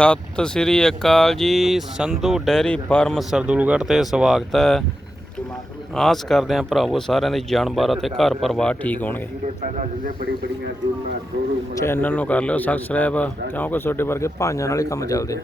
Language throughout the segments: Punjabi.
ਸਤਿ ਸ੍ਰੀ ਅਕਾਲ ਜੀ, ਸੰਧੂ ਡੈਰੀ ਫਾਰਮ, ਸਰਦੂਲਗੜ੍ਹ ਤੇ ਸਵਾਗਤ ਹੈ। ਆਸ ਕਰਦੇ ਹਾਂ ਭਰਾਵੋ ਸਾਰਿਆਂ ਦੇ ਜਾਨਵਰ ਅਤੇ ਘਰ ਪਰਿਵਾਰ ਠੀਕ ਹੋਣਗੇ। ਚੈਨਲ ਨੂੰ ਕਰ ਲਿਓ ਸਬਸਕ੍ਰਾਈਬ ਕਿਉਂਕਿ ਤੁਹਾਡੇ ਵਰਗੇ ਭਾਈਆਂ ਨਾਲ ਹੀ ਕੰਮ ਚੱਲਦੇ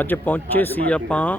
ਅੱਜ ਪਹੁੰਚੇ ਸੀ ਆਪਾਂ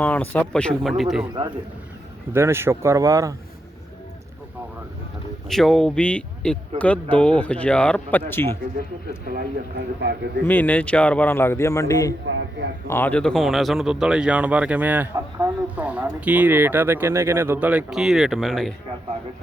ਮਾਨਸਾ ਪਸ਼ੂ ਮੰਡੀ ਤੇ। ਦਿਨ ਸ਼ੁੱਕਰਵਾਰ। 24 1 2025 ਮਹੀਨੇ 'ਚ ਚਾਰ ਵਾਰਾਂ ਲੱਗਦੀ ਆ ਮੰਡੀ। ਆ ਜੋ ਦਿਖਾਉਣਾ ਸਾਨੂੰ ਦੁੱਧ ਵਾਲੇ ਜਾਨਵਰ ਕਿਵੇਂ ਆ। ਕੀ ਰੇਟ ਆ ਤੇ ਕਿੰਨੇ ਕਿੰਨੇ ਦੁੱਧ ਵਾਲੇ ਕੀ ਰੇਟ ਮਿਲਣਗੇ।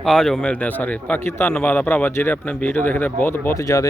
ਆ ਜਾਓ, ਮਿਲਦੇ ਆ ਸਾਰੇ। ਬਾਕੀ ਧੰਨਵਾਦ ਆ ਭਰਾਵਾ ਜਿਹੜੇ ਆਪਣੇ ਵੀਡੀਓ ਦੇਖਦੇ ਬਹੁਤ ਬਹੁਤ ਜ਼ਿਆਦਾ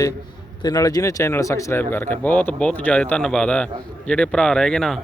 ਤੇ ਨਾਲ ਜਿਹਨੇ ਚੈਨਲ ਸਬਸਕ੍ਰਾਈਬ ਕਰਕੇ ਬਹੁਤ ਬਹੁਤ ਜ਼ਿਆਦਾ ਧੰਨਵਾਦ ਆ। ਜਿਹੜੇ ਭਰਾ ਰਹਿ ਗਏ ਨਾ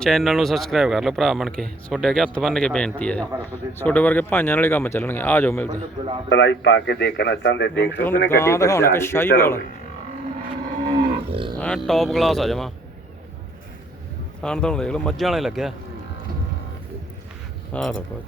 ਚੈਨਲ ਨੂੰ ਸਬਸਕ੍ਰਾਈਬ ਕਰ ਲਓ ਭਰਾ ਬਣ ਕੇ। ਤੁਹਾਡੇ ਅੱਗੇ ਹੱਥ ਬੰਨ ਕੇ ਬੇਨਤੀ ਹੈ ਤੁਹਾਡੇ ਵਰਗੇ ਭਾਈਆਂ ਨਾਲ ਹੀ ਕੰਮ ਚੱਲਣਗੇ। ਆ ਜਾਓ ਮਿਲਦੇ ਆ। ਸਲਾਈ ਪਾ ਕੇ ਦੇਖਣਾ ਚਾਹੁੰਦੇ ਦੇਖ ਸਕਦੇ ਨੇ ਗੱਡੀ ਦਿਖਾਉਣਾ ਕਿ ਸ਼ਾਹੀ ਵਾਲ। ਆ ਟੌਪ ਕਲਾਸ ਆ ਜਮਾ। ਖਾਣ ਤੁਹਾਨੂੰ ਦੇਖ ਲਓ ਮੱਝਾਂ ਵਾਲੇ ਲੱਗਿਆ। ਆਹ ਦੇਖੋ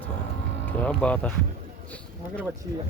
ਕੀ ਬਾਤ ਹੈ ਮਗਰ ਬੱਚੀ ਆ।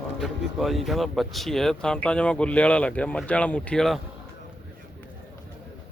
ਮਗਰ ਵੀ ਬਾਜੀ ਕਹਿੰਦਾ ਬੱਚੀ ਹੈ ਥਾਂ ਤਾਂ ਜਮਾ ਗੁੱਲੇ ਵਾਲਾ ਲੱਗਿਆ ਮੱਝਾਂ ਵਾਲਾ ਮੁੱਠੀ ਵਾਲਾ।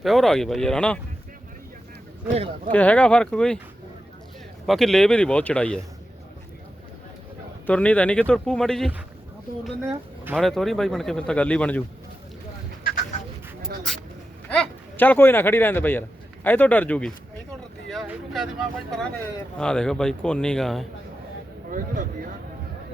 ਪਿਓਰ ਆ ਗਈ ਬਾਈ ਯਾਰ ਹਨਾ? ਦੇਖ ਲੈ ਕਿ ਹੈਗਾ ਫ਼ਰਕ ਕੋਈ? ਬਾਕੀ ਲੇਵੇ ਦੀ ਬਹੁਤ ਚੜਾਈ ਹੈ ਤੁਰਨੀ ਤਾਂ ਨਹੀਂ ਕਿ ਤੁਰਪੂ ਮਾੜੀ ਜੀ? ਆ ਦਿੰਦੇ ਆ। ਮਾੜੇ ਤੋਰੀ ਬਾਈ ਬਣ ਕੇ ਫਿਰ ਤਾਂ ਗੱਲ ਹੀ ਬਣ ਜੂ। ਚੱਲ ਕੋਈ ਨਾ ਖੜੀ ਰਹਿੰਦੇ ਬਾਈ ਯਾਰ। ਐ ਤੋਂ ਡਰ ਜੂਗੀ। ਇਹ ਤੋਂ ਡਰਦੀ ਆ ਇਹਨੂੰ ਕਹਿ ਦੇ ਮੈਂ ਭਾਈ ਪਰਾਂ ਲੈ ਯਾਰ। ਆਹ ਦੇਖੋ ਬਾਈ ਕੋਨੀ ਗਾ ਹੈ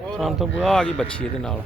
ਇਹ ਤੋਂ ਬੁਆ ਆ ਗਈ ਬੱਚੀ ਇਹਦੇ ਨਾਲ।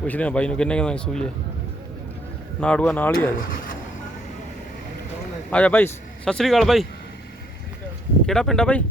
ਪੁੱਛਦੇ ਆ ਬਾਈ ਨੂੰ ਕਿੰਨੇ ਕਿੰਨੇ ਸੂਈ ਹੈ। ਨਾੜੂਆ ਨਾਲ ਹੀ ਆ ਜਾ ਆ ਜਾ ਬਾਈ ਸਤਿ ਸ੍ਰੀ ਅਕਾਲ ਬਾਈ। ਕਿਹੜਾ ਪਿੰਡ ਆ ਬਾਈ?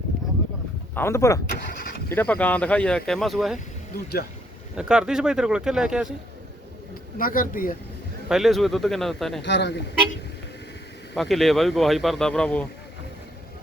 ਆਮਦਪੁਰ ਜਿਹੜਾ ਆਪਾਂ ਗਾਂ ਦਿਖਾਈ ਆ ਕਹਿਮਾ ਸੂਆ ਇਹ। ਦੂਜਾ। ਘਰ ਦੀ ਸੀ ਬਾਈ ਤੇਰੇ ਕੋਲ ਕਿ ਲੈ ਕੇ ਆਇਆ ਸੀ? ਨਾ ਕਰਦੀ ਆ। ਪਹਿਲੇ ਸੂਏ ਦੁੱਧ ਕਿੰਨਾ ਦਿੱਤਾ ਇਹਨੇ? 18 ਕਿਲੋ। ਬਾਕੀ ਲੇਵਾ ਵੀ ਗਵਾਹੀ ਭਰਦਾ ਭਰਾਵੋ।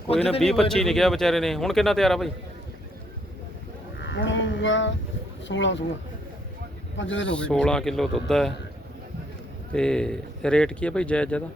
ਕੋਈ ਨੇ 20 25 ਨਹੀਂ ਕਿਹਾ ਵਿਚਾਰੇ ਨੇ। ਹੁਣ ਕਿੰਨਾ ਤਿਆਰ ਆ ਬਾਈ? ਹੋਊਗਾ 16 16 ਪੰਜ ਦਿਨ ਹੋ। ਗਏ 16 ਕਿਲੋ ਦੁੱਧ ਹੈ। ਤੇ ਰੇਟ ਕੀ ਹੈ ਭਾਈ ਜਾਇਜ਼ ਜ਼ਿਆਦਾ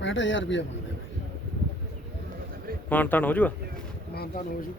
65000 ਰੁਪਏ ਮੰਗਦੇ ਮਾਨਤਾਨ ਹੋ ਜੂਗਾ? ਮਾਨਤਾ ਹੋ ਜੂ।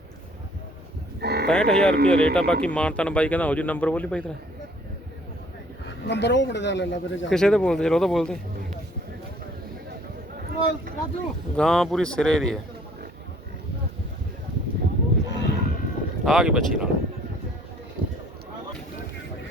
65000 ਰੁਪਏ ਰੇਟ ਆ ਬਾਕੀ ਮਾਨਤਾਨ ਬਾਈ ਕਹਿੰਦਾ ਹੋ ਜੂ ਨੰਬਰ ਬੋਲੀ ਭਾਈ ਤੇਰਾ। ਨੰਬਰ ਉਹ ਬੜੇ ਦਾ ਲੈ ਲੈ ਵੀਰੇ ਜਾ ਕਿਸੇ ਦੇ ਬੋਲਦੇ ਚਲੋ ਉਹ ਤਾਂ ਬੋਲਦੇ। ਗਾਂ ਪੂਰੀ ਸਿਰੇ ਦੀ ਹੈ। ਆ ਗਈ ਬੱਚੀ ਨਾਲ।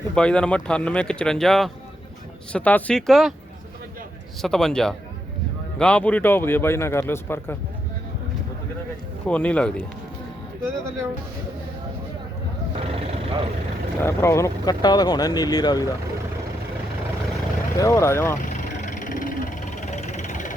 ਤੇ ਬਾਈ ਦਾ ਨੰਬਰ 9854 87 57 ਗਾਂ ਪੂਰੀ ਟੌਪ ਦੀ ਹੈ ਬਾਈ ਨਾਲ ਕਰ ਲਿਓ ਸੰਪਰਕ। ਕੋਨ ਨਹੀਂ ਲੱਗਦੀ। ਦੇ ਦੇ ਭਰਾ, ਤੁਹਾਨੂੰ ਕੱਟਾ ਦਿਖਾਉਣਾ ਨੀਲੀ ਰਾਵੀ ਦਾ। ਤੇ ਹੋਰ ਆ ਜਾਵਾਂ।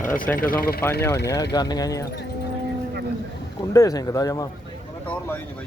ਇਹ ਸਿੰਘ ਸੰਗ ਪਾਈਆਂ ਹੋਈਆਂ, ਗਾਨੀਆਂ ਜੀਆਂ। ਕੁੰਡੇ ਸਿੰਘ ਦਾ ਜਮਾ। ਟੌਰ ਲਾਈ ਨਹੀਂ ਬਾਈ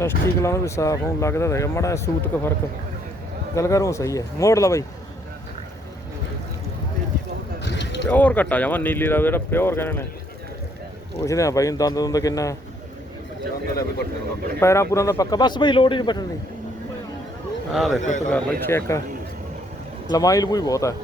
ਟੈਸਟੀ ਕਲਾਂ ਵੀ ਸਾਫ਼ ਹੋਣ ਲੱਗਦਾ ਤਾਂ ਹੈਗਾ ਮਾੜਾ ਸੂਤ ਕ ਫ਼ਰਕ। ਗੱਲ ਕਰੂੰ ਸਹੀ ਹੈ। ਮੋੜ ਲਾ ਬਾਈ। ਪਿਓਰ ਕੱਟਾ ਜਾਵਾਂ ਨੀਲੀ ਰਾਵੀ ਜਿਹੜਾ ਪਿਓਰ ਕਹਿੰਦੇ ਨੇ। ਪੁੱਛਦੇ ਆ ਬਾਈ ਦੰਦ ਦੰਦ ਕਿੰਨਾ ਪੈਰਾਂ ਪੂਰਾਂ ਦਾ ਪੱਕਾ ਬਸ ਬਈ ਲੋੜ ਹੀ ਨਹੀਂ ਬਟਣ ਦੀ। ਆਹ ਦੇਖੋ ਤੂੰ ਕਰ ਲਈ ਚੈੱਕ ਲੰਮਾਈ ਲਮੂਈ ਬਹੁਤ ਹੈ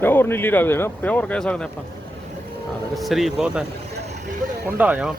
ਪਿਓਰ ਨੀਲੀ ਰਾਵੀ ਦੇ ਨਾ ਪਿਓਰ ਕਹਿ ਸਕਦੇ ਆਪਾਂ। ਆਹ ਦੇਖ ਸਰੀਰ ਬਹੁਤ ਹੈ। ਕੁੰਡਾ ਆ ਜਾਵਾਂ।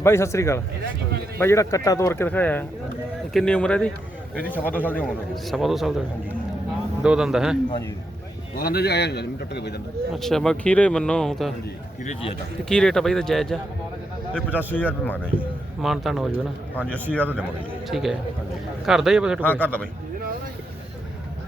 ਬਾਈ ਸਤਿ ਸ੍ਰੀ ਅਕਾਲ। ਬਾਈ ਜਿਹੜਾ ਕੱਟਾ ਤੋੜ ਕੇ ਦਿਖਾਇਆ ਹੈ, ਕਿੰਨੀ ਉਮਰ ਹੈ ਇਹਦੀ? ਇਹਦੀ ਸਵਾ ਦੋ ਸਾਲ ਦੀ ਉਮਰ ਸਵਾ ਦੋ ਸਾਲ ਦਾ। ਦੋ ਦੰਦ ਹੈ? ਹਾਂਜੀ। ਉਹਨਾਂ ਦੇ ਆਇਆ ਨਹੀਂ ਟੁੱਟ ਕੇ ਵੇਚਦਾ ਅੱਛਾ ਬਾ ਖੀਰੇ ਮੰਨੋ ਹੁਣ ਤਾਂ। ਹਾਂਜੀ ਕਿਹਦੇ ਚੀਜ਼ ਆ ਤੇ ਕੀ ਰੇਟ ਆ ਬਾਈ ਦਾ ਜਾਇਜ਼ ਆ? ਇਹ 85000 ਰੁਪਏ ਮੰਗਦਾ ਜੀ। ਮਾਨਤਾਨ ਹੋ ਜਾਵੇ ਨਾ ਹਾਂਜੀ 80000 ਦਾ ਦੇਵਾਂਗੇ ਜੀ। ਠੀਕ ਹੈ। ਘਰ ਦਾ ਹੀ ਆ ਬਸ ਹਾਂ ਕਰਦਾ ਬਾਈ?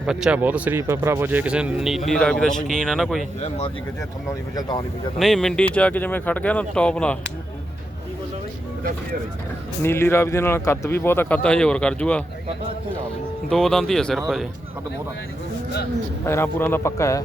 ਬੱਚਾ ਬਹੁਤ ਸ਼ਰੀਫ ਹੈ ਭਰਾਵੋ ਜੇ ਕਿਸੇ ਨੀਲੀ ਰਾਵੀ ਦਾ ਸ਼ਕੀਨ ਹੈ ਨਾ ਕੋਈ। ਇਹ ਮਰਜ਼ੀ ਕਿ ਜੇ ਥੰਨਾ ਨਹੀਂ ਤਾਂ ਨਹੀਂ ਫਿਜਲ ਨਹੀਂ ਮੰਡੀ ਚ ਆ ਕੇ ਜਿਵੇਂ ਖੜ ਗਿਆ ਨਾ ਟੌਪ 80000 ਨੀਲੀ ਰਾਵੀ ਦੇ ਨਾਲ ਕੱਦ ਵੀ ਬਹੁਤ ਆ ਕੱਦ ਹਜੇ ਹੋਰ ਕਰ ਜੂਗਾ। ਦੋ ਦੰਦ ਹੀ ਹੈ ਸਿਰਫ ਅਜੇ ਕੱਦ ਬਹੁਤ ਆ ਪੈਰਾਂ ਪੂਰਾਂ ਦਾ ਪੱਕਾ ਹੈ।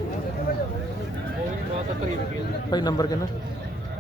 ਭਾਈ ਨੰਬਰ ਕਿੰਨਾ?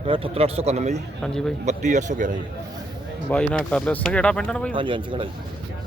78891 ਜੀ। ਹਾਂਜੀ ਬਾਈ। 32811 ਜੀ। ਬਾਈ ਨਾਲ ਕਰ ਲਿਓ। ਸੰਘੇੜਾ ਪਿੰਡ ਬਾਈ? ਹਾਂਜੀ ਹਾਂਜੀ ਜੀ।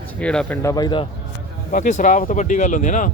ਸੰਘੇੜਾ ਪਿੰਡ ਬਾਈ ਦਾ। ਬਾਕੀ ਸਰਾਫਤ ਵੱਡੀ ਗੱਲ ਹੁੰਦੀ ਹੈ ਨਾ।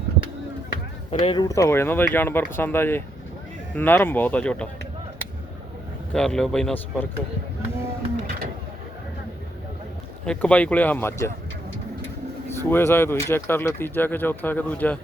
ਰੇ ਰੂਟ ਤਾਂ ਹੋ ਜਾਂਦਾ ਤਾਂ ਜਾਨਵਰ ਪਸੰਦ ਆ ਜੇ। ਨਰਮ ਬਹੁਤ ਆ ਝੋਟਾ। ਕਰ ਲਿਓ ਬਾਈ ਨਾਲ ਸੰਪਰਕ। ਇੱਕ ਬਾਈ ਕੋਲੇ ਆ ਮੱਝ ਸੂਏ ਸਾਏ ਤੁਸੀਂ ਚੈੱਕ ਕਰ ਲਿਓ ਤੀਜਾ ਕਿ ਚੌਥਾ ਕਿ ਦੂਜਾ।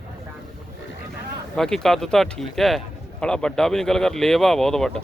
ਬਾਕੀ ਕੱਦ ਤਾਂ ਠੀਕ ਹੈ ਹਲਾ ਵੱਡਾ ਵੀ ਨਿਕਲ ਕਰ ਲੇਵਾ ਬਹੁਤ ਵੱਡਾ।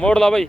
ਮੋੜ ਲਾ ਬਾਈ।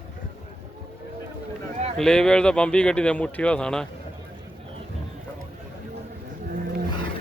ਲੇਵੇਲ ਦਾ ਬੰਬੀ ਗੱਡੀ ਦੇ ਮੁੱਠੀ ਵਾਲਾ ਹੈ।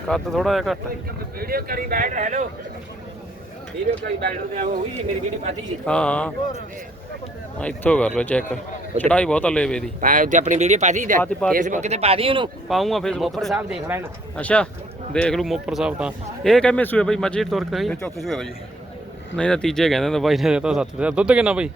ਕੱਦ ਥੋੜਾ ਜਿਹਾ ਘੱਟ ਹੈ ਵੀਡੀਓ ਕਰੀ ਬੈਠ ਹੈਲੋ। ਵੀਡੀਓ ਕਰੀ ਬੈਠ ਉਹ ਹੋਈ ਜੀ ਮੇਰੀ ਵੀਡੀਓ ਪਾਤੀ ਹਾਂ ਹਾਂ। ਇੱਥੋਂ ਕਰ ਲਓ ਚੈੱਕ ਚੜਾਈ ਬਹੁਤ ਆ ਲੇਵੇ ਦੀ। ਪਾ ਤੇ ਆਪਣੀ ਵੀਡੀਓ ਪਾਤੀ ਪਾਤੀ, ਪਾਤੀ, ਫੇਸਬੁੱਕ ਤੇ ਪਾ ਦੀ ਉਹਨੂੰ। ਪਾਉਂਗਾ ਫੇਸਬੁੱਕ ਮੋਪਰ ਸਾਹਿਬ ਦੇਖ ਲੈਣ। ਅੱਛਾ ਦੇਖ ਲੂ ਮੋਪਰ ਸਾਹਿਬ ਤਾਂ। ਇਹ ਕਿਵੇਂ ਸੂਏ ਬਈ ਮੱਝੀ ਤੁਰ ਕੇ ਇਹ ਚੌਥੇ ਸੂਏ ਬਾਈ। ਨਹੀਂ ਤਾਂ ਤੀਜੇ ਕਹਿੰਦੇ ਤਾਂ ਬਾਈ ਨੇ ਦਿੱਤਾ ਸੱਤ ਤੇ ਦੁੱਧ ਕਿੰਨਾ ਬਈ?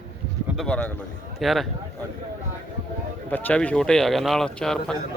ਦੁੱਧ 12 ਕਿਲੋ ਜੀ। ਯਾਰ ਹਾਂਜੀ। ਬੱਚਾ ਵੀ ਛੋਟੇ ਆ ਗਿਆ ਨਾਲ 4 5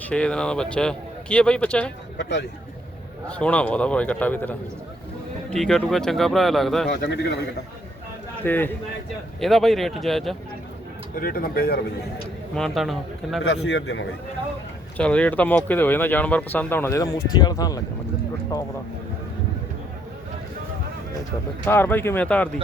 6 ਦਿਨਾਂ ਦਾ ਬੱਚਾ ਹੈ। ਕੀ ਹੈ ਬਾਈ ਬੱਚਾ ਇਹ? ਕੱਟਾ ਜੀ। ਸੋਹਣਾ ਬਹੁਤ ਆ ਭਾਈ ਕੱਟਾ ਵੀ ਤੇਰਾ। ਟੀਕਾ ਟੂਕਾ ਚੰਗਾ ਭਰਾ ਲੱਗਦਾ ਹਾਂ। ਚੰਗੀ ਟਿਕਟ ਬਾਈ ਕੱਟਾ। ਤੇ ਇਹਦਾ ਬਾਈ ਰੇਟ ਜਾਇਜ਼ ਆ? ਰੇਟ 90000 ਰੁਪਏ ਜੀ ਮਾਨਤਾਨ ਕਿੰਨਾ ਕੁ 83000 ਦੇਵਾਂਗੇ। ਚਲ ਰੇਟ ਤਾਂ ਮੌਕੇ ਤੇ ਹੋ ਜਾਂਦਾ ਜਾਨਵਰ ਪਸੰਦ ਆਉਣਾ ਚਾਹੀਦਾ ਮੂਰਤੀ ਵਾਲਾ ਥਾਂ ਲੱਗਾ ਮਤਲਬ ਟੌਪ ਦਾ ਧਾਰ ਬਾਈ ਕਿਵੇਂ ਆ ਧਾਰ ਦੀ?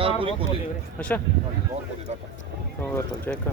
ਅੱਛਾ। ਹੋਰ ਤਾਂ ਚੈੱਕ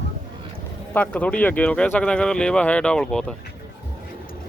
ਤੱਕ ਥੋੜੀ ਅੱਗੇ ਨੂੰ ਕਹਿ ਸਕਦੇ ਕਰ ਲੇਵਾ ਹੈ ਡਬਲ ਬਹੁਤ ਹੈ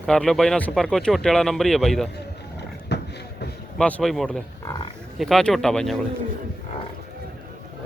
ਕਰ ਲਿਓ ਬਾਈ ਨਾਲ ਸੰਪਰਕ ਉਹ ਝੋਟੇ ਵਾਲਾ ਨੰਬਰ ਹੀ ਹੈ ਬਾਈ ਦਾ। ਬਸ ਬਾਈ ਮੋੜ ਲਿਆ। ਇੱਕ ਆ ਝੋਟਾ ਬਾਈਆਂ ਕੋਲੇ।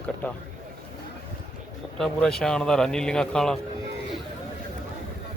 ਕੱਟਾ। ਕੱਟਾ ਪੂਰਾ ਸ਼ਾਨਦਾਰ ਆ ਨੀਲੀਆਂ ਅੱਖਾਂ ਵਾਲਾ।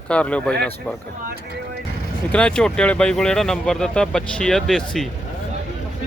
ਕਰ ਲਿਓ ਬਾਈ ਨਾਲ ਸੰਪਰਕ। ਇੱਕ ਨਾ ਝੋਟੇ ਵਾਲੇ ਬਾਈ ਕੋਲੇ ਜਿਹੜਾ ਨੰਬਰ ਦਿੱਤਾ, ਬੱਚੀ ਆ, ਦੇਸੀ।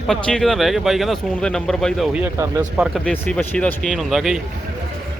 25 ਕੁ ਦਿਨ ਰਹਿ ਗਏ ਬਾਈ, ਕਹਿੰਦਾ ਸੂਣ ਦੇ ਨੰਬਰ ਬਾਈ ਦਾ ਉਹੀ ਹੈ ਕਰ ਲਿਓ ਸੰਪਰਕ। ਦੇਸੀ ਬੱਚੀ ਦਾ ਸ਼ਕੀਨ ਹੁੰਦਾ ਕਿ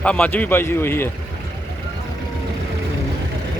ਆ ਮੱਝ ਵੀ ਬਾਈ ਜੀ ਉਹੀ ਹੈ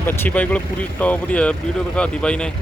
ਬੱਚੀ ਬਾਈ ਕੋਲ ਪੂਰੀ ਟੌਪ ਦੀ ਹੈ ਵੀਡੀਓ ਦਿਖਾਤੀ ਬਾਈ ਨੇ।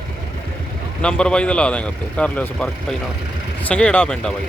ਨੰਬਰ ਬਾਈ ਦਾ ਲਾ ਦਾਂਗੇ ਉੱਤੇ, ਕਰ ਲਿਓ ਸੰਪਰਕ ਬਾਈ ਨਾਲ। ਸੰਘੇੜਾ ਪਿੰਡ ਆ ਬਾਈ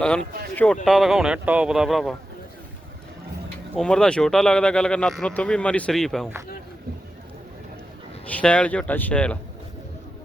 ਲਗਨ ਝੋਟਾ ਦਿਖਾਉਣਾ ਟੌਪ ਦਾ ਭਰਾਵਾ। ਉਮਰ ਦਾ ਛੋਟਾ ਲੱਗਦਾ ਗੱਲ ਕਰ ਨੱਥ ਨੂੰ ਤੋਂ ਵੀ ਮਾਰੀ ਸ਼ਰੀਫ ਹੈ ਉਹ। ਸ਼ੈਲ ਝੋਟਾ ਸ਼ੈਲ।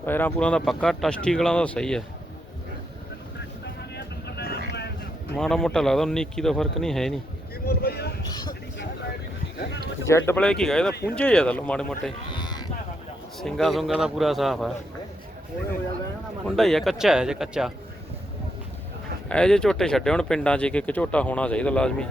ਪੈਰਾਂ ਪੂਰਾਂ ਦਾ ਪੱਕਾ, ਟਸਟੀ ਗਲਾਂ ਦਾ ਸਹੀ ਹੈ। ਮਾੜਾ ਮੋਟਾ ਲੱਗਦਾ 19 ਦਾ ਫ਼ਰਕ ਨਹੀਂ, ਹੈ ਨਹੀਂ। ਜੈਡ ਬਲੈਕ ਹੀ ਗਾ ਇਹਦਾ ਪੁੰਝੇ ਜ਼ਿਆਦਾ ਮਾੜੇ ਮੋਟੇ। ਸਿੰਗਾ ਸੁੰਗਾ ਦਾ ਪੂਰਾ ਸਾਫ਼ ਆ ਮੁੰਡਾ ਹੀ ਆ ਕੱਚਾ ਹੈ ਜੇ ਕੱਚਾ। ਇਹ ਜੇ ਝੋਟੇ ਛੱਡੇ ਹੁਣ ਪਿੰਡਾਂ 'ਚ ਇੱਕ ਇੱਕ ਝੋਟਾ ਹੋਣਾ ਚਾਹੀਦਾ ਲਾਜ਼ਮੀ।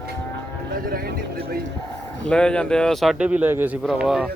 ਲੈ ਜਾਂਦੇ ਆ ਸਾਡੇ ਵੀ ਲੈ ਗਏ ਸੀ ਭਰਾਵਾ।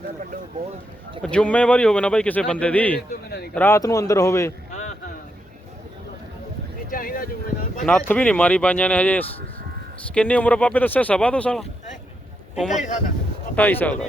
ਜ਼ਿੰਮੇਵਾਰੀ ਹੋਵੇ ਨਾ ਭਾਈ ਕਿਸੇ ਬੰਦੇ ਦੀ। ਰਾਤ ਨੂੰ ਅੰਦਰ ਹੋਵੇ। ਨੱਥ ਵੀ ਨਹੀਂ ਮਾਰੀ ਪਾਈਆਂ ਨੇ ਹਜੇ। ਕਿੰਨੀ ਉਮਰ ਪਾਪੇ ਦੱਸਿਆ? ਸਵਾ ਦੋ ਸਾਲ? ਉਮਰ 2.5 ਸਾਲ ਦਾ।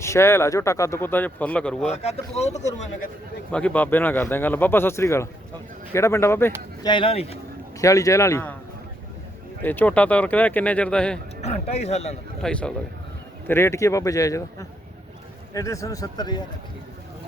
ਸ਼ੈਲ ਆ ਜੋ ਟਕਾ ਦੁਕਦਾ ਜੇ ਫੁੱਲ ਕਰੂਗਾ। ਕੱਦ ਬਹੁਤ ਕਰੂੰਗਾ ਮੈਂ ਬਾਕੀ ਬਾਬੇ ਨਾਲ ਕਰਦੇ ਆ ਗੱਲ। ਬਾਬਾ ਸਤਿ ਸ੍ਰੀ ਅਕਾਲ। ਕਿਹੜਾ ਪਿੰਡ ਆ ਬਾਬੇ? ਚਾਈਲਾਂ ਨਹੀਂ ਖਿਆਲੀ ਚਹਿਲਾਂ ਵਾਲੀ। ਤੇ ਝੋਟਾ ਤੌਰ ਕਿਹਦਾ ਕਿੰਨੇ ਚਿਰ ਦਾ ਇਹ? 2.5 ਸਾਲਾਂ ਦਾ। 2.5 ਸਾਲ ਦਾ ਤੇ ਰੇਟ ਕੀ ਹੈ ਬਾਬੇ ਜਾਇਜ਼ ਦਾ ਇਹਦੇ ਸਾਨੂੰ 70000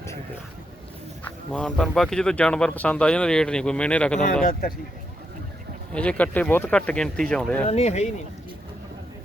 ਠੀਕ ਹੈ। ਮਾਨ ਤਾਂ ਬਾਕੀ ਜਦੋਂ ਜਾਨਵਰ ਪਸੰਦ ਆ ਜਾਣ ਰੇਟ ਨਹੀਂ ਕੋਈ ਮੈਨੇ ਰੱਖਦਾ ਹੁੰਦਾ। ਤਾਂ ਠੀਕ ਇਹ ਜੇ ਕੱਟੇ ਬਹੁਤ ਘੱਟ ਗਿਣਤੀ ਚ ਆਉਂਦੇ ਆ। ਨਹੀਂ ਹੈ ਹੀ ਨਹੀਂ।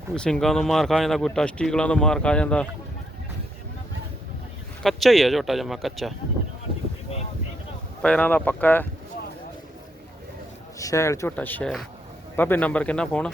ਕੋਈ ਸਿੰਗਾਂ ਤੋਂ ਮਾਰ ਖਾ ਜਾਂਦਾ ਕੋਈ ਟਸਟੀਕਲਾਂ ਤੋਂ ਮਾਰ ਖਾ ਜਾਂਦਾ। ਕੱਚਾ ਹੀ ਆ ਝੋਟਾ ਜਮਾ ਕੱਚਾ। ਪੈਰਾਂ ਦਾ ਪੱਕਾ ਹੈ। ਸ਼ੈਲ ਝੋਟਾ ਸ਼ੈਲ। ਬਾਬੇ ਨੰਬਰ ਕਿੰਨਾ ਫੋਨ?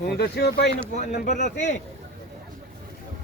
ਹੁਣ ਦੱਸਿਓ ਭਾਈ ਨੰਬਰ ਦੱਸੇ।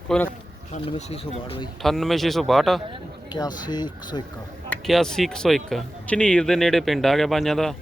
ਕੋਈ ਨਾ। 9662 ਬਾਈ। 98662 81101 81101 ਝਨੀਰ ਦੇ ਨੇੜੇ ਪਿੰਡ ਆ ਗਿਆ ਬਾਈਆਂ ਦਾ।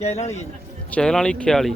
ਚਾਈਲਾਂ ਵਾਲੀ ਹੈ ਜੀ। ਚਹਿਲ ਵਾਲੀ ਖਿਆਲੀ।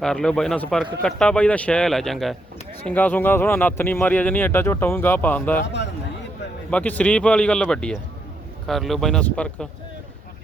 ਕਰ ਲਿਓ ਬਾਈ ਨਾਲ ਸੰਪਰਕ। ਕੱਟਾ ਬਾਈ ਦਾ ਸ਼ੈਲ ਹੈ ਚੰਗਾ। ਸਿੰਗਾ ਸੁੰਗਾ ਥੋੜਾ ਨੱਥ ਨਹੀਂ ਮਾਰੀ ਨਹੀਂ ਐਡਾ ਝੋਟਾ ਵੀ ਗਾਹ ਪਾਉਂਦਾ ਪਾ ਦਿੰਦਾ ਜੀ ਬਾਕੀ ਸ਼ਰੀਫ ਵਾਲੀ ਗੱਲ ਵੱਡੀ ਹੈ। ਕਰ ਲਿਓ ਬਾਈ ਨਾਲ ਸੰਪਰਕ।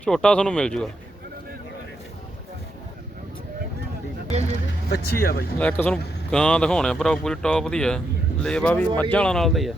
ਝੋਟਾ ਤੁਹਾਨੂੰ ਮਿਲ ਜੂਗਾ। ਬੱਚੀ ਆ ਬਾਈ। ਲੈ ਇੱਕ ਤੁਹਾਨੂੰ ਗਾਂ ਦਿਖਾਉਣੇ ਭਰਾ ਪੂਰੀ ਟੌਪ ਦੀ ਹੈ ਲੇਵਾ ਵੀ ਮੱਝਾਂ ਵਾਲਾ ਨਾਲ ਦਾ ਹੀ ਹੈ?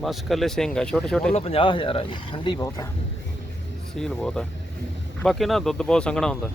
ਬਸ ਕੱਲੇ ਸਿੰਘ ਆ ਛੋਟੇ ਛੋਟੇ। 50000 ਆ ਜੀ ਠੰਡੀ ਬਹੁਤ ਆ। ਸੀਲ ਬਹੁਤ ਹੈ ਬਾਕੀ ਨਾ ਦੁੱਧ ਬਹੁਤ ਸੰਘਣਾ ਹੁੰਦਾ।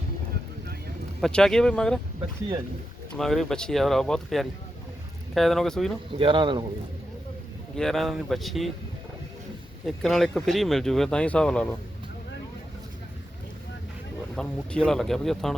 ਬੱਚਾ ਕੀ ਹੈ ਬਈ ਮਗਰ? ਬੱਚੀ ਆ ਜੀ। ਮਗਰ ਵੀ ਬੱਚੀ ਆ ਭਰਾ ਬਹੁਤ ਪਿਆਰੀ। ਕਿਹ ਦਿਨ ਹੋ ਗਏ ਸੂਈ ਨੂੰ? 11 ਦਿਨ ਹੋ ਗਏ। 11 ਦਿਨ ਦੀ ਬੱਚੀ ਇੱਕ ਨਾਲ ਇੱਕ ਫ੍ਰੀ ਮਿਲ ਜੂਗਾ ਤਾਂ ਹੀ ਹਿਸਾਬ ਲਾ ਲਓ। ਤਾਂ ਮੁੱਠੀ ਵਾਲਾ ਲੱਗਿਆ ਵਧੀਆ ਥਣ।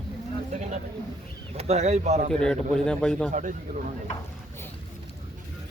ਦੁੱਧ ਹੈਗਾ ਜੀ 12 ਕਿ ਰੇਟ ਪੁੱਛਦੇ ਆ ਬਾਈ ਤੋਂ। 6.5 ਕਿਲੋ ਹੋਣਾ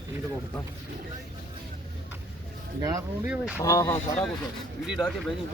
ਇਹ ਤਾਂ ਬਹੁਤ ਜਾਣਾ ਪਉਂਦੀ ਬਈ? ਹਾਂ ਹਾਂ ਸਾਰਾ ਕੁਝ ਵੀਡੀ ਡਾ ਕੇ ਬਹਿ ਜੀ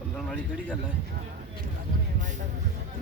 ਪੱਲਣ ਵਾਲੀ ਕਿਹੜੀ ਗੱਲ ਹੈ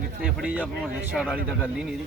ਜਿੱਥੇ ਫੜੀ ਜਾ ਭਵਾ ਹੈਡਸ਼ਾਟ ਵਾਲੀ ਤਾਂ ਗੱਲ ਹੀ ਨਹੀਂ ਜੀ।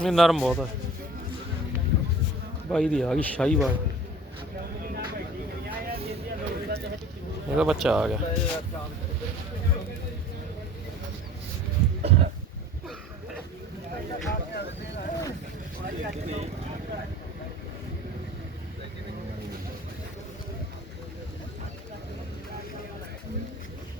ਇਹ ਨਰਮ ਬਹੁਤ ਆ। ਬਾਈ ਦੀ ਆ ਗਈ ਸ਼ਾਹੀਵਾਲ ਇਹਦਾ ਬੱਚਾ ਆ ਗਿਆ।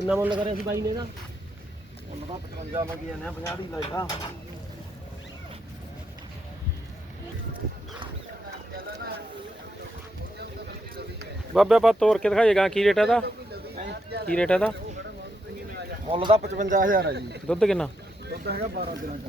ਕਿੰਨਾ ਮੁੱਲ ਕਰਿਆ ਸੀ ਬਾਈ ਨੇ ਇਹਦਾ? ਮੁੱਲ ਤਾਂ 55 ਮੰਗੀ ਜਾਂਦੇ ਆ 50 ਦੀ ਲਾਇਆ ਬਾਬੇ ਆਪਾਂ ਤੋਰ ਕੇ ਦਿਖਾਈਏਗਾ ਕੀ ਰੇਟ ਇਹਦਾ? ਕੀ ਰੇਟ ਇਹਦਾ? ਮੁੱਲ ਦਾ 55000 ਹੈ ਜੀ। ਦੁੱਧ ਕਿੰਨਾ? ਦੁੱਧ ਹੈਗਾ 12 ਦਿਨਾਂ ਦਾ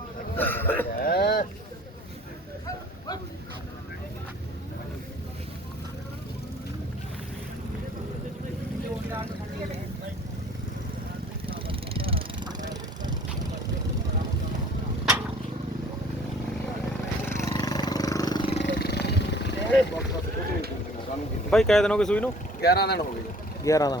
ਭਾਈ ਕਾਇ ਦਿਨ ਹੋ ਗਏ ਸੂਈ ਨੂੰ? 11 ਦਿਨ ਹੋ ਗਏ ਜੀ। 11 ਦਾ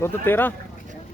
ਦੁੱਧ 13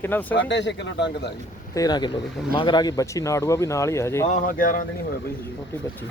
ਕਿੰਨਾ ਦੱਸਿਆ 6.5 ਕਿਲੋ ਟੰਗ ਦਾ ਜੀ। 13 ਕਿਲੋ ਦੀ। ਮਗਰ ਆ ਗਈ ਬੱਚੀ ਨਾੜੂਆ ਵੀ ਨਾਲ ਹੀ ਹੈ ਹਜੇ। ਹਾਂ ਹਾਂ 11 ਦਿਨ ਹੀ ਹੋਏ ਬਈ ਜੀ ਛੋਟੀ ਬੱਚੀ।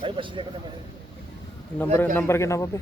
ਭਾਈ ਬੱਚੀ ਦੇ ਕਿੰਨੇ ਨੰਬਰ ਨੰਬਰ ਕਿੰਨਾ ਬਾਬੇ?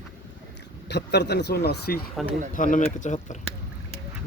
78379 ਹਾਂਜੀ। 9874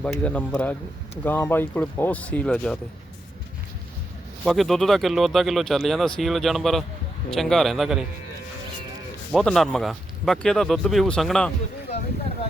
ਬਾਈ ਦਾ ਨੰਬਰ ਆ ਗਾਂ ਬਾਈ ਕੋਲੇ ਬਹੁਤ ਸੀਲ ਹੈ ਜਿਆਦੇ। ਬਾਕੀ ਦੁੱਧ ਦਾ ਕਿਲੋ ਅੱਧਾ ਕਿਲੋ ਚੱਲ ਜਾਂਦਾ। ਸੀਲ ਜਾਨਵਰ ਚੰਗਾ ਰਹਿੰਦਾ ਕਰੇ ਬਹੁਤ ਨਰਮ ਗਾ ਬਾਕੀ ਇਹਦਾ ਦੁੱਧ ਵੀ ਹੋਊ ਸੰਘਣਾ।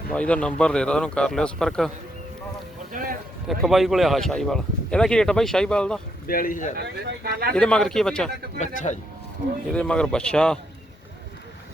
ਬਾਈ ਦਾ ਨੰਬਰ ਦੇ ਤਾ ਤੁਹਾਨੂੰ ਕਰ ਲਿਓ ਸੰਪਰਕ। ਇੱਕ ਬਾਈ ਕੋਲੇ ਆ ਸ਼ਾਹੀਵਾਲ। ਇਹਦਾ ਕੀ ਰੇਟ ਆ ਬਾਈ ਸ਼ਾਹੀਵਾਲ ਦਾ? 42000 ਇਹਦੇ ਮਗਰ ਕੀ ਬੱਚਾ? ਬੱਚਾ ਜੀ। ਇਹਦੇ ਮਗਰ ਬੱਚਾ।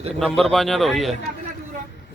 ਤੇ ਨੰਬਰ ਬਾਈਆਂ ਦਾ ਉਹੀ ਹੈ।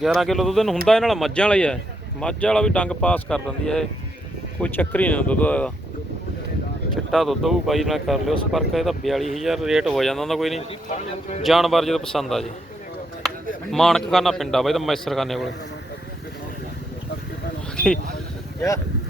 11 ਕਿਲੋ ਦੁੱਧ ਇਹਨੂੰ ਹੁੰਦਾ ਇਹ ਨਾਲ ਮੱਝਾਂ ਵਾਲਾ ਹੀ ਹੈ। ਮੱਝ ਵਾਲਾ ਵੀ ਡੰਗ ਪਾਸ ਕਰ ਦਿੰਦੀ ਹੈ ਇਹ। ਕੋਈ ਚੱਕਰ ਹੀ ਨਹੀਂ ਦੁੱਧ ਦਾ। ਚਿੱਟਾ ਦੁੱਧ ਉਹ ਬਾਈ ਨਾਲ ਕਰ ਲਿਓ ਸੰਪਰਕ। ਇਹਦਾ 42000 ਰੇਟ ਹੋ ਜਾਂਦਾ ਹੁੰਦਾ ਕੋਈ ਨਹੀਂ। ਜਾਨਵਰ ਜਦੋਂ ਪਸੰਦ ਆ ਜੇ। ਮਾਨਕ ਖਾਨਾ ਆ ਬਾਈ, ਤਾਂ ਮੈਸਰ ਖਾਨੇ ਕੋਲੇ।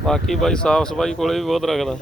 ਬਾਕੀ ਬਾਈ ਸਾਫ਼ ਸਫ਼ਾਈ ਕੋਲੇ ਵੀ ਬਹੁਤ ਰੱਖਦਾ।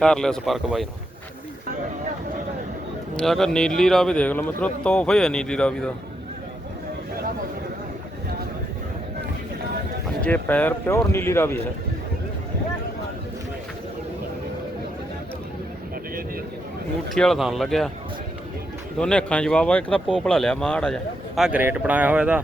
ਕਰ ਲਿਓ ਸੰਪਰਕ ਬਾਈ ਨਾਲ ਜਾਂ ਕਿ ਨੀਲੀ ਰਾਵੀ ਦੇਖ ਲਓ ਮਿੱਤਰੋ, ਤੋਹਫ਼ੇ ਹੀ ਹੈ ਨੀਲੀ ਰਾਵੀ ਦਾ। ਜੇ ਪੈਰ ਪਿਓਰ ਨੀਲੀ ਰਾਵੀ ਹੈ। ਮੁੱਠੀ ਵਾਲਾ ਥਾਂ ਲੱਗਿਆ। ਦੋਨੇ ਅੱਖਾਂ 'ਚ ਜਵਾਬ ਆ, ਇੱਕ ਤਾਂ ਪੋਪਲਾ ਲਿਆ ਮਾੜਾ ਜਾ ਆ ਗ੍ਰੇਟ ਬਣਾਇਆ ਹੋਇਆ ਇਹਦਾ।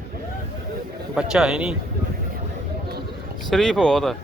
ਬੱਚਾ ਹੈ ਨਹੀਂ। ਸ਼ਰੀਫ ਬਹੁਤ ਹੈ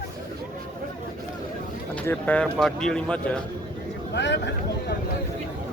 ਪੈਰ ਬਾਡੀ ਵਾਲੀ ਮੱਝ ਆ।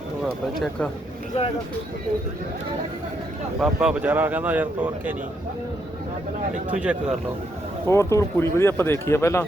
ਉਹ ਬਾਬਾ ਚੈੱਕ ਬਾਬਾ ਵਿਚਾਰਾ ਕਹਿੰਦਾ, ਯਾਰ ਤੋਰ ਕੇ ਨਹੀਂ। ਇੱਥੋਂ ਚੈੱਕ ਕਰ ਲਓ। ਤੋਰ ਤੂਰ ਪੂਰੀ ਵਧੀਆ ਆਪਾਂ ਦੇਖੀ ਆ ਪਹਿਲਾਂ।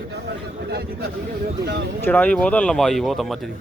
ਚੜਾਈ ਬਹੁਤ ਆ, ਲੰਬਾਈ ਬਹੁਤ ਮੱਝ ਦੀ।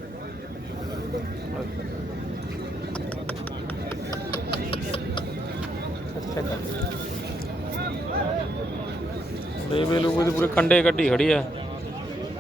ਬੇਬੇ ਲੋਗੋ ਦੀ ਪੂਰੇ ਕੰਡੇ ਕੱਢੀ ਖੜੀ ਆ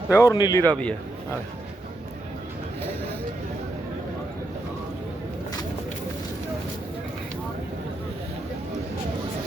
ਪਿਓਰ ਨੀਲੀ ਰਾਵੀ ਆ ਆਹ ਦੇਖ।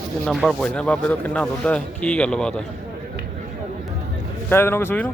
ਇਹ ਨੰਬਰ ਪੁੱਛਣਾ ਬਾਬੇ ਤੋਂ ਕਿੰਨਾ ਦੁੱਧ ਹੈ ਕੀ ਗੱਲਬਾਤ ਹੈ? ਕਹਿ ਦੇਣੋਗੇ ਸੂਈ ਨੂੰ?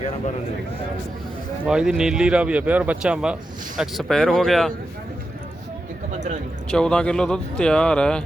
11 12 ਦਿਨ ਬਾਈ ਦੀ ਨੀਲੀ ਰਾਵੀ ਹੈ ਪਿਓਰ ਬੱਚਾ ਐਕਸਪਾਇਰ ਹੋ ਗਿਆ। 1 15 ਜੀ 14 ਕਿਲੋ ਦੁੱਧ ਤਿਆਰ ਹੈ।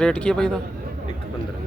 ਰੇਟ ਕੀ ਹੈ ਬਾਈ ਦਾ? 1 15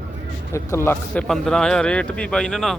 1 ਲੱਖ ਤੇ 15000 ਰੇਟ ਵੀ ਬਾਈ ਨੇ ਨਾ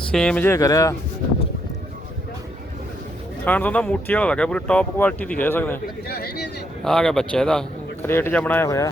ਸੇਮ ਜੇ ਕਰਿਆ। ਖਾਣ ਤੋਂ ਤਾਂ ਮੁੱਠੀ ਵਾਲਾ ਲੱਗਿਆ ਪੂਰੀ ਟੌਪ ਕੁਆਲਿਟੀ ਦੀ ਕਹਿ ਸਕਦੇ ਆ। ਆ ਗਿਆ ਬੱਚਾ ਇਹਦਾ ਕਰੇਟ ਜਿਹਾ ਬਣਾਇਆ ਹੋਇਆ।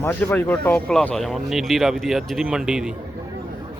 ਮੱਝ ਭਾਈ ਕੋਲ ਟੌਪ ਕਲਾਸ ਆ ਜਾਵਾਂ ਨੀਲੀ ਰਾਵੀ ਦੀ ਅੱਜ ਦੀ ਮੰਡੀ ਦੀ।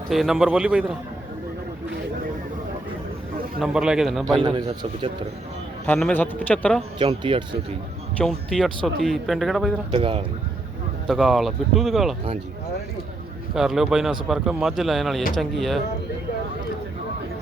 ਤੇ ਨੰਬਰ ਬੋਲੀ ਬਾਈ ਤੇਰਾ? ਨੰਬਰ ਲੈ ਕੇ ਦੇਣਾ ਬਾਈ ਦਾ। 775 98775 34830 34830 ਪਿੰਡ ਕਿਹੜਾ ਬਾਈ ਤੇਰਾ? ਦਗਾਲ। ਦਗਾਲ। ਬਿੱਟੂ ਦਗਾਲ? ਹਾਂਜੀ। ਕਰ ਲਿਓ ਬਾਈ ਨਾਲ ਸੰਪਰਕ। ਮੱਝ ਲੈਣ ਵਾਲੀ ਹੈ ਚੰਗੀ ਹੈ।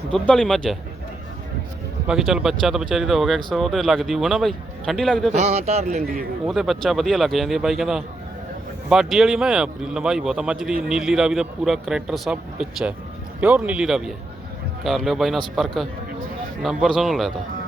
ਦੁੱਧ ਵਾਲੀ ਮੱਝ ਹੈ? ਬਾਕੀ ਚਲ ਬੱਚਾ ਤਾਂ ਵਿਚਾਰੀ ਦਾ ਹੋ ਗਿਆ ਸੌ ਉਹਦੇ ਲੱਗਦੀ ਨਾ ਬਾਈ? ਠੰਡੀ ਲੱਗਦੀ ਉਹ ਤੇ? ਹਾਂ ਹਾਂ ਧਾਰ ਲੈਂਦੀ ਹੈ ਕੋਈ। ਉਹਦੇ ਬੱਚਾ ਵਧੀਆ ਲੱਗ ਜਾਂਦੀ ਹੈ ਬਾਈ ਕਹਿੰਦਾ। ਬਾਡੀ ਵਾਲੀ ਮੈਂ ਆ ਪੂਰੀ ਲੰਬਾਈ ਬਹੁਤ ਆ ਮੱਝ ਦੀ ਨੀਲੀ ਰਾਵੀ ਦਾ ਪੂਰਾ ਕਰੈਕਟਰ ਸਭ ਵਿੱਚ ਹੈ। ਪਿਓਰ ਨੀਲੀ ਰਾਵੀ ਹੈ। ਕਰ ਲਿਓ ਬਾਈ ਨਾਲ ਸੰਪਰਕ। ਨੰਬਰ ਤੁਹਾਨੂੰ ਲੈ ਤਾ।